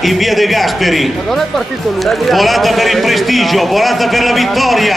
in via De Gasperi. Volata per il prestigio, volata per la vittoria,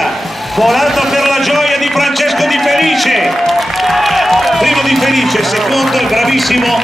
volata per la gioia di Francesco Di Felice. Primo Di Felice, secondo il bravissimo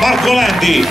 Marco Landi.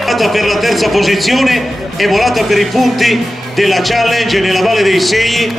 Volata per la terza posizione e volata per i punti della challenge nella Valle dei Segni.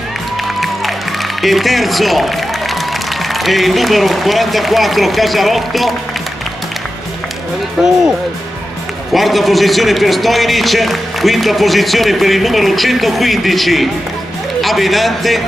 E terzo è il numero 44 Casarotto. Uh. Quarta posizione per Stojnic, quinta posizione per il numero 115 Abenante,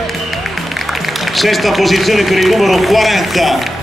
sesta posizione per il numero 40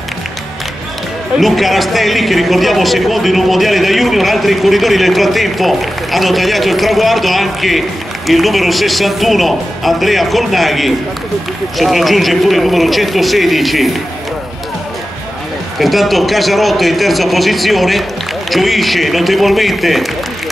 Luca Rastelli che ricordiamo secondo in un mondiale da junior, altri corridori nel frattempo hanno tagliato il traguardo, anche il numero 61 Andrea Colnaghi, sopraggiunge pure il numero 116, pertanto Casarotto in terza posizione, gioisce notevolmente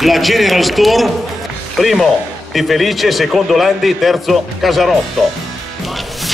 la General Store, primo Di Felice, secondo Landi, terzo Casarotto.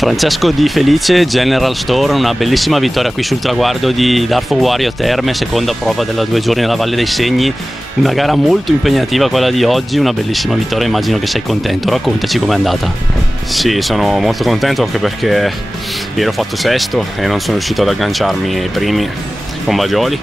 Francesco Di Felice, General Store, una bellissima vittoria qui sul traguardo di Darfo Wario Terme, seconda prova della due giorni nella Valle dei Segni, una gara molto impegnativa quella di oggi, una bellissima vittoria, immagino che sei contento, raccontaci com'è andata. Sì, sono molto contento anche perché ieri ho fatto sesto e non sono riuscito ad agganciarmi ai primi con Bagioli.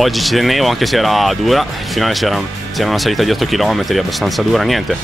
Oggi ci tenevo anche se era dura, il finale c'era una salita di 8 km abbastanza dura, niente.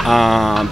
Uh,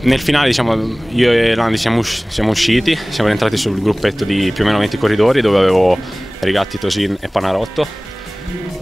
nel finale diciamo, io e Landi siamo, siamo, usciti, siamo rientrati sul gruppetto di più o meno 20 corridori dove avevo Rigatti, Tosin e Panarotto.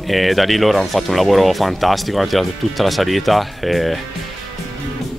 E da lì loro hanno fatto un lavoro fantastico, hanno tirato tutta la salita e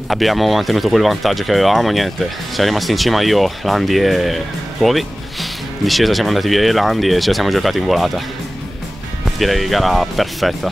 abbiamo mantenuto quel vantaggio che avevamo, niente, siamo rimasti in cima io, Landi e Covi, in discesa siamo andati via Landi e ce la siamo giocati in volata, direi gara perfetta.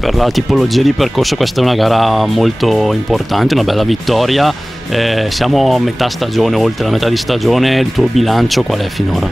Per la tipologia di percorso questa è una gara molto importante, una bella vittoria. Eh, siamo a metà stagione, oltre la metà di stagione, il tuo bilancio qual è finora?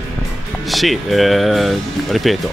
Sì, eh, ripeto,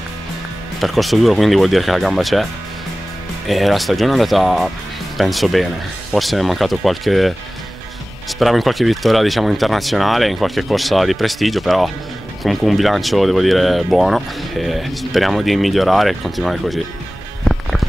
percorso duro quindi vuol dire che la gamba c'è. E la stagione è andata, penso bene, forse è mancato qualche, speravo in qualche vittoria diciamo, internazionale, in qualche corsa di prestigio, però comunque un bilancio devo dire buono e speriamo di migliorare e continuare così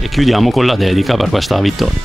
e chiudiamo con la dedica per questa vittoria.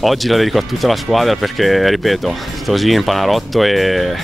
Oggi la dedico a tutta la squadra perché, ripeto, Tosin, Panarotto e,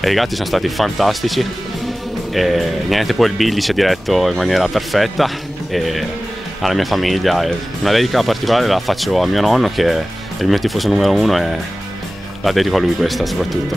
e i gatti sono stati fantastici e niente, poi il Billy si è diretto in maniera perfetta e alla mia famiglia. E una dedica particolare la faccio a mio nonno che è il mio tifoso numero uno e la dedico a lui questa soprattutto.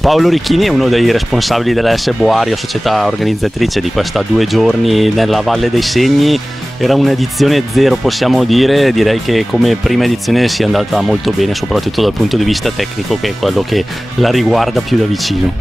Paolo Ricchini è uno dei responsabili della S Boario, società organizzatrice di questa due giorni nella Valle dei Segni. Era un'edizione zero possiamo dire, direi che come prima edizione sia andata molto bene, soprattutto dal punto di vista tecnico che è quello che la riguarda più da vicino.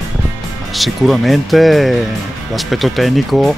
Sicuramente l'aspetto tecnico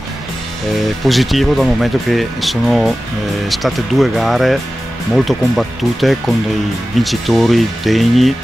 è positivo dal momento che sono eh, state due gare molto combattute con dei vincitori degni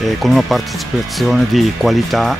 eh, con una partecipazione di qualità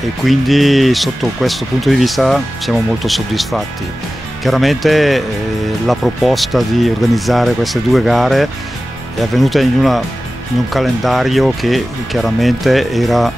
e quindi sotto questo punto di vista siamo molto soddisfatti. Chiaramente eh, la proposta di organizzare queste due gare è avvenuta in, una, in un calendario che chiaramente era,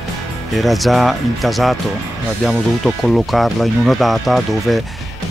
era già intasato, abbiamo dovuto collocarla in una data dove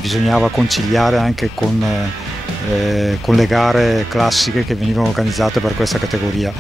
bisognava conciliare anche con, eh, con le gare classiche che venivano organizzate per questa categoria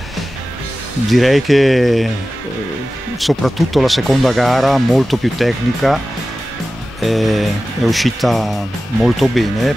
direi che eh, soprattutto la seconda gara molto più tecnica è uscita molto bene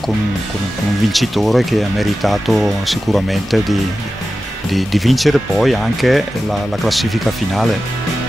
con, con, con, un vincitore che ha meritato sicuramente di, di, di vincere poi anche la, la classifica finale.